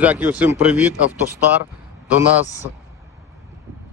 Друзяки, усім привіт! Автостар. До нас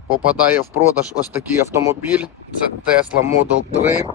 попадає в продаж ось такий автомобіль. Це Tesla Model 3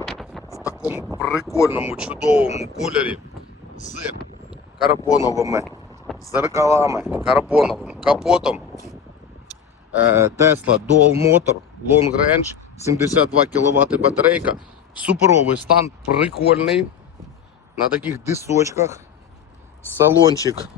в такому прикольному, чудовому кольорі з карбоновими зеркалами, карбоновим капотом. Е, Tesla Dual Motor Long Range 72 кВт батарейка. Суперовий стан, прикольний. На таких дисочках. Салончик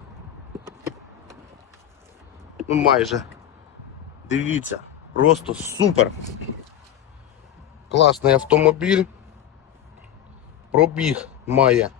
ну майже. Дивіться, просто супер. Класний автомобіль. Пробіг має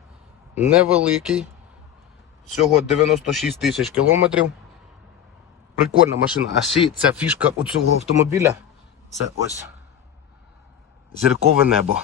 невеликий. Всього 96 тисяч кілометрів. Прикольна машина. А ще ця фішка у цього автомобіля це ось зіркове небо.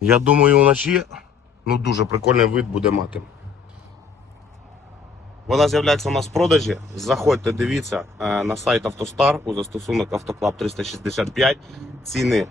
Я думаю, вночі ну, дуже прикольний вид буде мати. Вона з'являється у нас в продажі. Заходьте, дивіться е, на сайт Автостар у застосунок Автоклаб 365. Ціни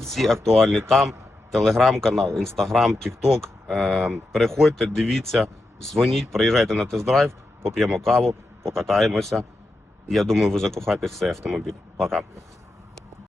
всі актуальні там. Телеграм-канал, Інстаграм, Тікток. Е, Переходьте, дивіться, дзвоніть, приїжджайте на тест-драйв, поп'ємо каву, покатаємося. Я думаю, ви закохаєтесь в цей автомобіль. Пока.